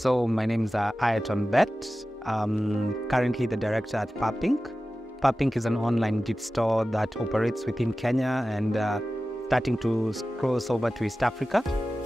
So my name is uh, Ayrton Bett. I'm currently the director at Purpink. Purpink is an online gift store that operates within Kenya and uh, starting to cross over to East Africa.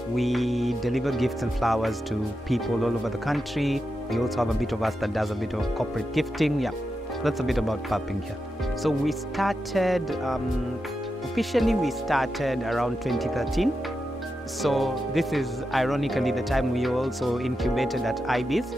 We deliver gifts and flowers to people all over the country. We also have a bit of us that does a bit of corporate gifting. Yeah, that's a bit about Purpink here. So we started, um, officially we started around 2013. So this is ironically the time we also incubated at I-Biz.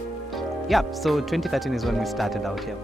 Yeah, so 2013 is when we started out here.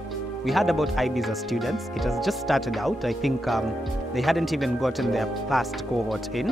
We had about I-Biz as students. It has just started out. I think um, they hadn't even gotten their first cohort in.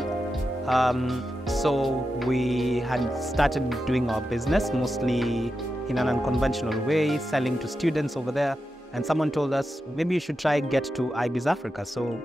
Um, so we had started doing our business mostly in an unconventional way, selling to students over there. And someone told us maybe you should try get to I-Biz Africa. So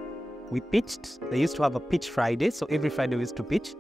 we pitched. They used to have a pitch Friday, so every Friday we used to pitch.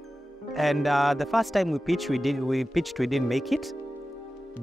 And uh, the first time we pitched, we did we pitched, we didn't make it,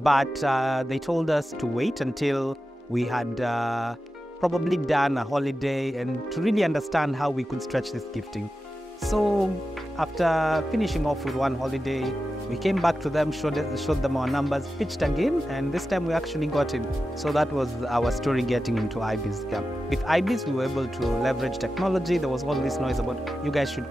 but uh, they told us to wait until we had uh, probably done a holiday and to really understand how we could stretch this gifting. So after finishing off with one holiday, we came back to them, showed, showed them our numbers, pitched again, and this time we actually got in. So that was our story getting into I-Biz. Yeah. With I-Biz, we were able to leverage technology. There was all this noise about you guys should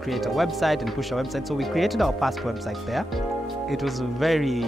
create a website and push a website. So we created our first website there. It was very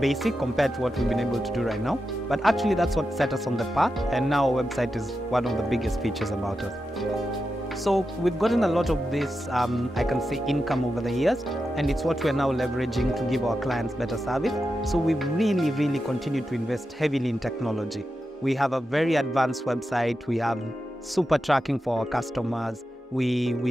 basic compared to what we've been able to do right now. But actually, that's what set us on the path. And now our website is one of the biggest features about us. So we've gotten a lot of this, um, I can say, income over the years, and it's what we're now leveraging to give our clients better service. So we've really, really continued to invest heavily in technology. We have a very advanced website. We have super tracking for our customers. We we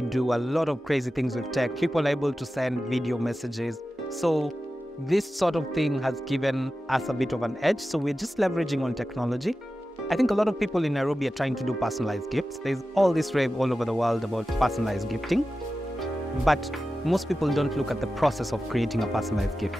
do a lot of crazy things with tech. People are able to send video messages. So this sort of thing has given us a bit of an edge. So we're just leveraging on technology I think a lot of people in Nairobi are trying to do personalized gifts. There's all this rave all over the world about personalized gifting, but most people don't look at the process of creating a personalized gift.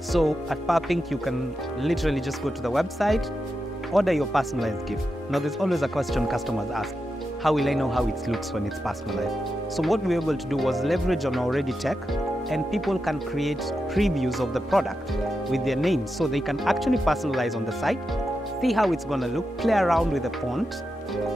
So at Purpink, you can literally just go to the website, order your personalized gift. Now, there's always a question customers ask how will I know how it looks when it's personalized? So, what we were able to do was leverage on already tech, and people can create previews of the product with their names so they can actually personalize on the site see how it's going to look, play around with the font,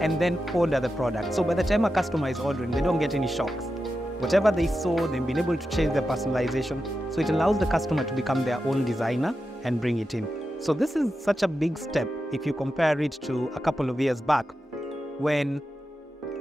and then order the product. So by the time a customer is ordering, they don't get any shocks. Whatever they saw, they've been able to change their personalization. So it allows the customer to become their own designer and bring it in. So this is such a big step if you compare it to a couple of years back when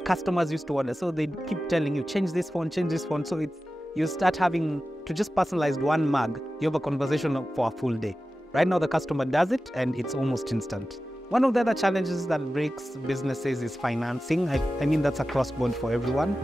customers used to order. So they keep telling you, change this font, change this font. So it's you start having to just personalize one mug, you have a conversation for a full day. Right now, the customer does it and it's almost instant. One of the other challenges that breaks businesses is financing. I, I mean, that's a crossbone for everyone.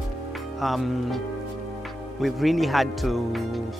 Um, we've really had to.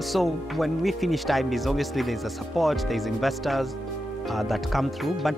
So, when we finished I-Biz, obviously there's a support, there's investors uh, that come through, but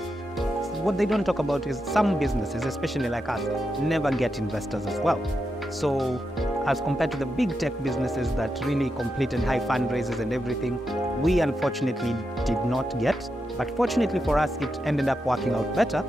what they don't talk about is some businesses, especially like us, never get investors as well. So, as compared to the big tech businesses that really completed high fundraisers and everything, we unfortunately did not get. But fortunately for us, it ended up working out better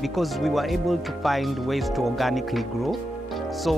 because we were able to find ways to organically grow. So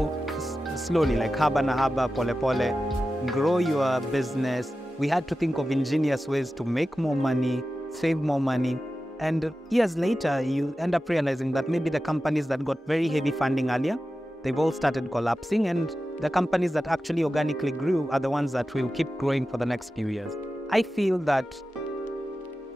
slowly, like haba na haba, pole pole, grow your business. We had to think of ingenious ways to make more money, save more money. And years later, you end up realizing that maybe the companies that got very heavy funding earlier, they've all started collapsing. And the companies that actually organically grew are the ones that will keep growing for the next few years. I feel that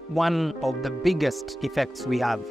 one of the biggest effects we have,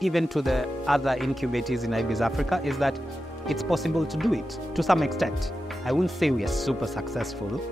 even to the other incubators in I-Biz Africa, is that it's possible to do it to some extent. I won't say we are super successful,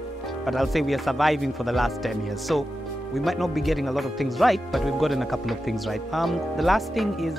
but I'll say we are surviving for the last 10 years. So we might not be getting a lot of things right, but we've gotten a couple of things right. Um, the last thing is,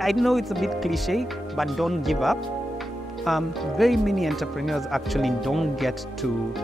I know it's a bit cliche, but don't give up. Um, very many entrepreneurs actually don't get to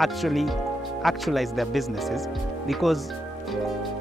actually actualize their businesses because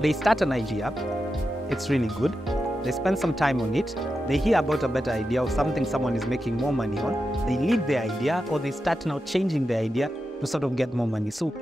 they start an idea, it's really good, they spend some time on it, they hear about a better idea or something someone is making more money on, they leave their idea or they start now changing their idea to sort of get more money. So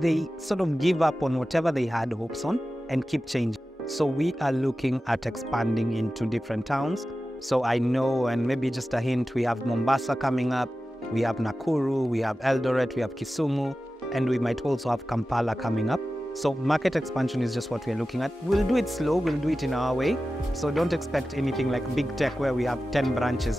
they sort of give up on whatever they had hopes on and keep changing. So we are looking at expanding into different towns. So I know, and maybe just a hint, we have Mombasa coming up, we have Nakuru, we have Eldoret, we have Kisumu, and we might also have Kampala coming up. So market expansion is just what we're looking at. We'll do it slow, we'll do it in our way. So don't expect anything like big tech where we have 10 branches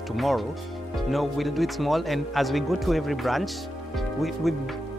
tomorrow. No, we'll do it small and as we go to every branch, we, we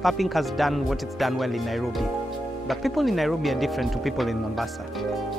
Purpink has done what it's done well in Nairobi. But people in Nairobi are different to people in Mombasa.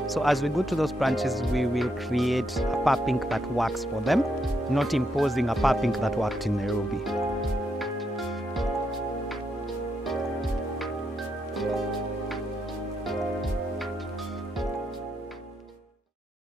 So as we go to those branches, we will create a Purpink that works for them, not imposing a Purpink that worked in Nairobi.